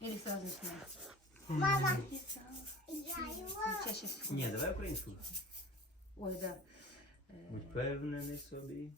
Или сразу начинаем? Мама, я его... Чаще всего. Ні, давай українську. Ой, да. Будь Э, впевнений собі,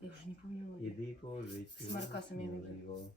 Я уже не помню. іди по життю. З Маркасом я не можливо.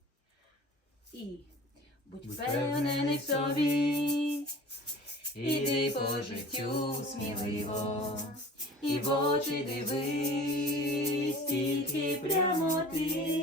І. Будь Будь впевнений в собі, іди по життю сміливо, і в очі дивись, тільки прямо ти.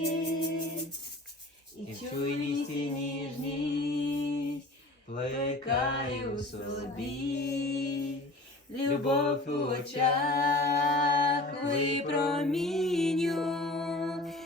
Плекаю в собі, любов у очах випроміню,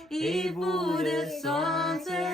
і буде сонце,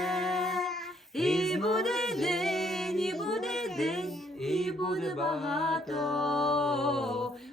і буде день, і буде день, і буде багато,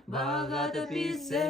багато пісень,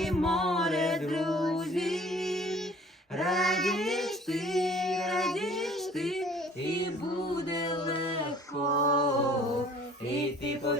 і море друзів.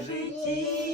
Житті.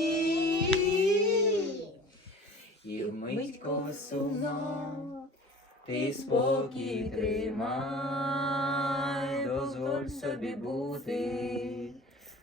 І вмить коли сумно, ти спокій тримай, дозволь собі бути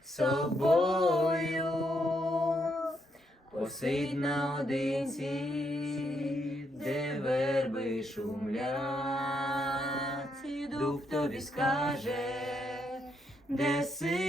собою, посидь наодинці, де верби шумлять, і дуб тобі скаже, де сила,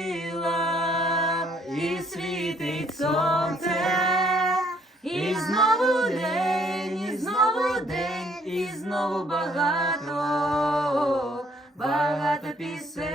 світить сонце. І знову день, і знову день, і знову багато, багато пісень,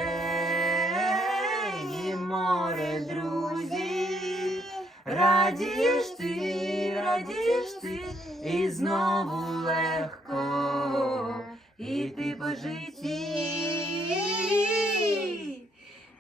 і море друзів. Радієш ти, радієш ти, і знову легко іти по житті.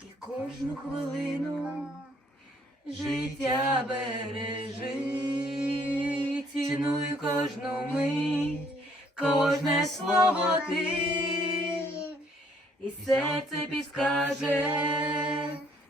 І кожну хвилину життя бережи, цінуй кожну мить, кожне слово ти, і серце підскаже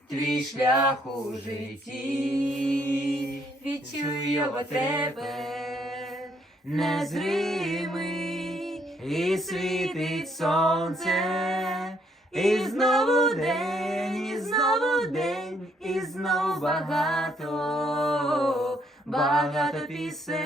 твій шлях у житті, відчуй його тебе, незримий, і світить сонце, і знову і знову багато, багато пісень,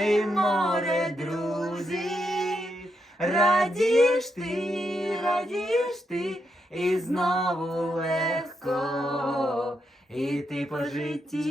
і море друзів. Радієш ти, радієш ти, і знову легко іти по житті.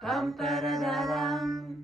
Там тарадам,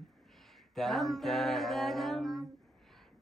там тарадам,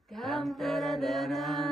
там тарадам.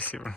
Спасибо.